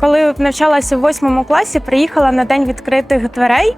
тут навчалася в восьмому класі, приїхала на день відкритих дверей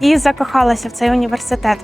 і закохалася в цей університет.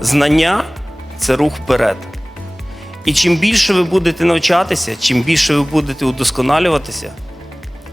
Знання це рух вперед. І чим більше ви будете навчатися, чим більше ви будете удосконалюватися,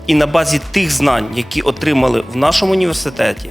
і на базі тих знань, які отримали в нашому університеті,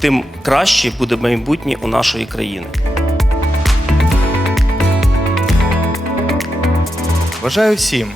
тим краще буде майбутнє у нашої країни. Бажаю всім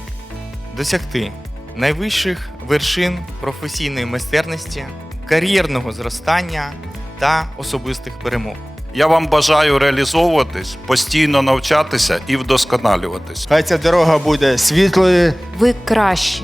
досягти найвищих вершин професійної майстерності, кар'єрного зростання та особистих перемог. Я вам бажаю реалізовуватись, постійно навчатися і вдосконалюватись. Хай ця дорога буде світлою, Ви кращі.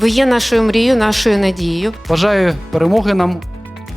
Ви є нашою мрією, нашою надією. Бажаю перемоги нам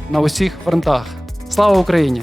на усіх фронтах. Слава Україні!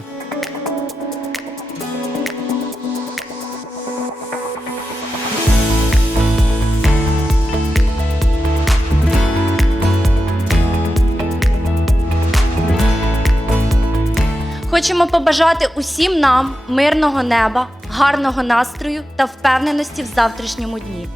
Хочемо побажати усім нам мирного неба, гарного настрою та впевненості в завтрашньому дні.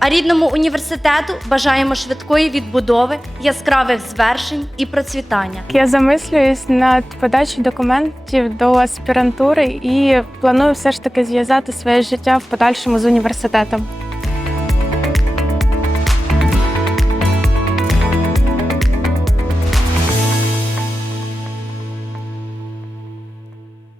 А рідному університету бажаємо швидкої відбудови, яскравих звершень і процвітання. Я замислююсь над подачею документів до аспірантури і планую все ж таки зв'язати своє життя в подальшому з університетом.